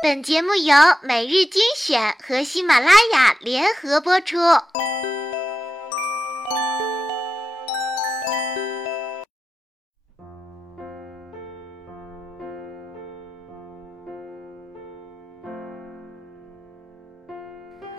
本节目由每日精选和喜马拉雅联合播出。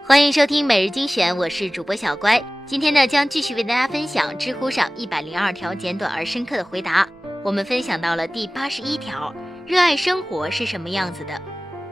欢迎收听每日精选，我是主播小乖。今天呢，将继续为大家分享知乎上一百零二条简短而深刻的回答。我们分享到了第八十一条：热爱生活是什么样子的？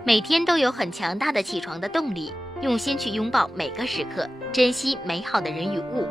每天都有很强大的起床的动力，用心去拥抱每个时刻，珍惜美好的人与物。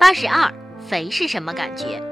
八十二，肥是什么感觉？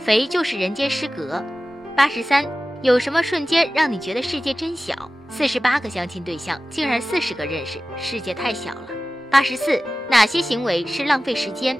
肥就是人间失格。八十三，有什么瞬间让你觉得世界真小？四十八个相亲对象，竟然四十个认识，世界太小了。八十四，哪些行为是浪费时间？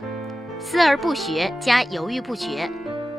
思而不学加犹豫不决。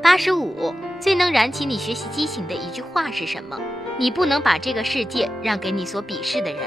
八十五，最能燃起你学习激情的一句话是什么？你不能把这个世界让给你所鄙视的人。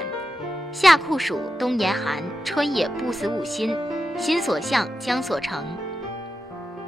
夏酷暑，冬严寒，春也不死五心，心所向，将所成。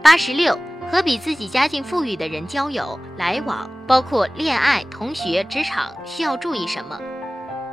八十六，和比自己家境富裕的人交友来往，包括恋爱、同学、职场，需要注意什么？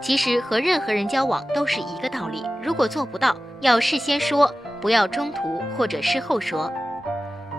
其实和任何人交往都是一个道理，如果做不到，要事先说，不要中途或者事后说。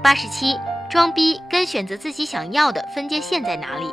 八十七，装逼跟选择自己想要的分界线在哪里？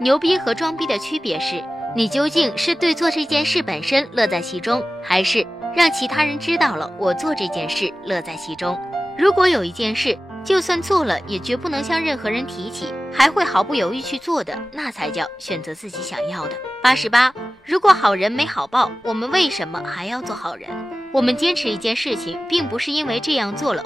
牛逼和装逼的区别是，你究竟是对做这件事本身乐在其中，还是让其他人知道了我做这件事乐在其中？如果有一件事，就算做了也绝不能向任何人提起，还会毫不犹豫去做的，那才叫选择自己想要的。八十八，如果好人没好报，我们为什么还要做好人？我们坚持一件事情，并不是因为这样做了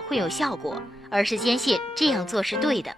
会有效果，而是坚信这样做是对的。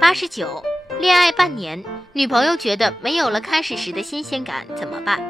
八十九，恋爱半年。女朋友觉得没有了开始时的新鲜感怎么办？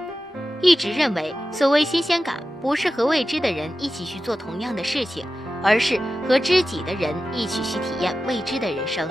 一直认为所谓新鲜感不是和未知的人一起去做同样的事情，而是和知己的人一起去体验未知的人生。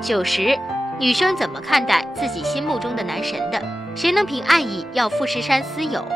九十，女生怎么看待自己心目中的男神的？谁能凭爱意要富士山私有？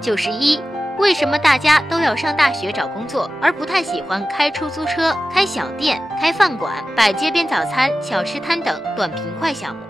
九十一。为什么大家都要上大学找工作，而不太喜欢开出租车、开小店、开饭馆、摆街边早餐、小吃摊等短平快项目？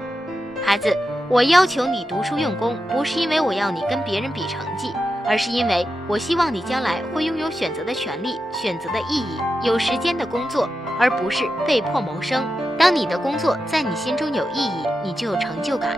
孩子，我要求你读书用功，不是因为我要你跟别人比成绩，而是因为我希望你将来会拥有选择的权利、选择的意义、有时间的工作，而不是被迫谋生。当你的工作在你心中有意义，你就有成就感；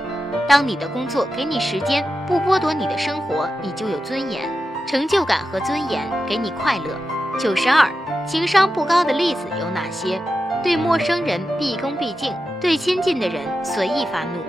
当你的工作给你时间，不剥夺你的生活，你就有尊严。成就感和尊严给你快乐。九十二，情商不高的例子有哪些？对陌生人毕恭毕敬，对亲近的人随意发怒。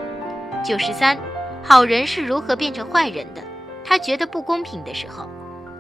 九十三，好人是如何变成坏人的？他觉得不公平的时候。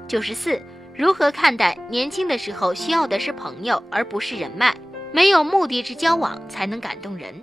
九十四，如何看待年轻的时候需要的是朋友而不是人脉？没有目的之交往才能感动人。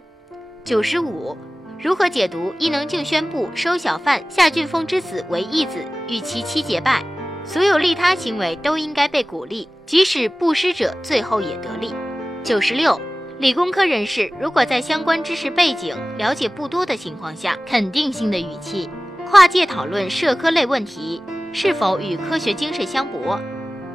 九十五。如何解读伊能静宣布收小贩夏俊峰之子为义子，与其妻结拜？所有利他行为都应该被鼓励，即使布施者最后也得利。九十六，理工科人士如果在相关知识背景了解不多的情况下，肯定性的语气，跨界讨论社科类问题是否与科学精神相悖？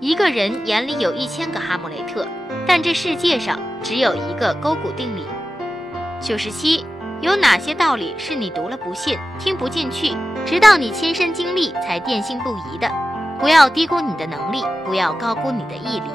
一个人眼里有一千个哈姆雷特，但这世界上只有一个勾股定理。九十七。有哪些道理是你读了不信、听不进去，直到你亲身经历才坚信不疑的？不要低估你的能力，不要高估你的毅力。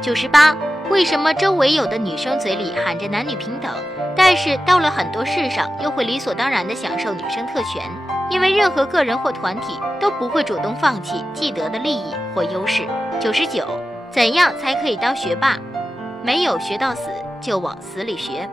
九十八，为什么周围有的女生嘴里喊着男女平等，但是到了很多事上又会理所当然地享受女生特权？因为任何个人或团体都不会主动放弃既得的利益或优势。九十九，怎样才可以当学霸？没有学到死，就往死里学。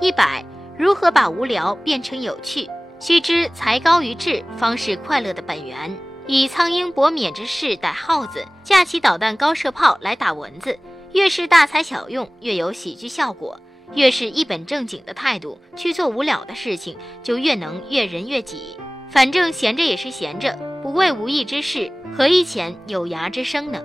一百。如何把无聊变成有趣？须知才高于智，方是快乐的本源。以苍鹰博冕之势逮耗子，架起导弹高射炮来打蚊子。越是大材小用，越有喜剧效果；越是一本正经的态度去做无聊的事情，就越能悦人悦己。反正闲着也是闲着，不为无益之事，何以遣有涯之生呢？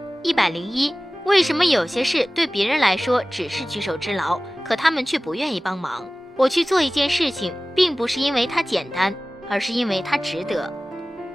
一百零一，为什么有些事对别人来说只是举手之劳，可他们却不愿意帮忙？我去做一件事情，并不是因为它简单，而是因为它值得。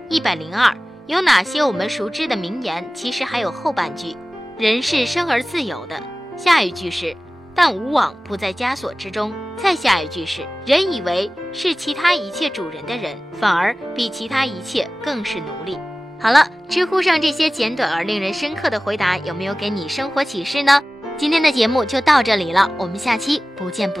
一百零二，有哪些我们熟知的名言？其实还有后半句：人是生而自由的。下一句是：但无往不在枷锁之中。再下一句是：人以为是其他一切主人的人，反而比其他一切更是奴隶。好了，知乎上这些简短而令人深刻的回答，有没有给你生活启示呢？今天的节目就到这里了，我们下期不见不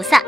散。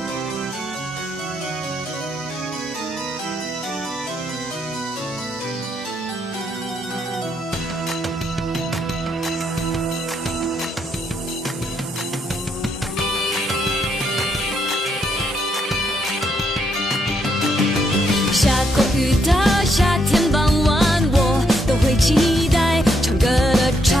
雨的夏天傍晚我都会期待唱歌的蝉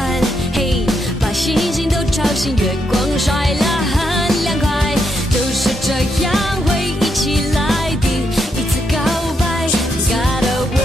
嘿把星星都吵醒月光晒了很凉快就是这样回忆起来第一次告白尴尬的我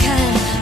看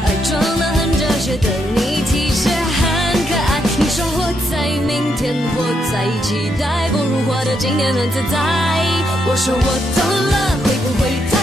爱装得很哲学的你其实很可爱。你说活在明天活在期待不如活得今天很自在。我说我懂了会不会太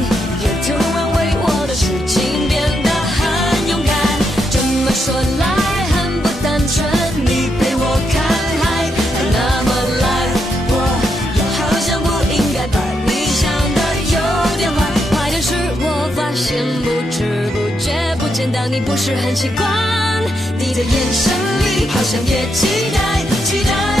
你不是很习惯，你的眼神里好像也期待，期待。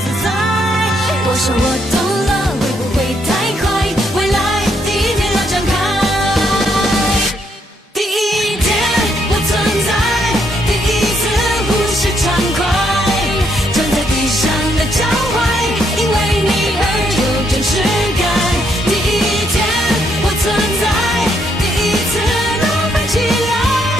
自在。我说我懂。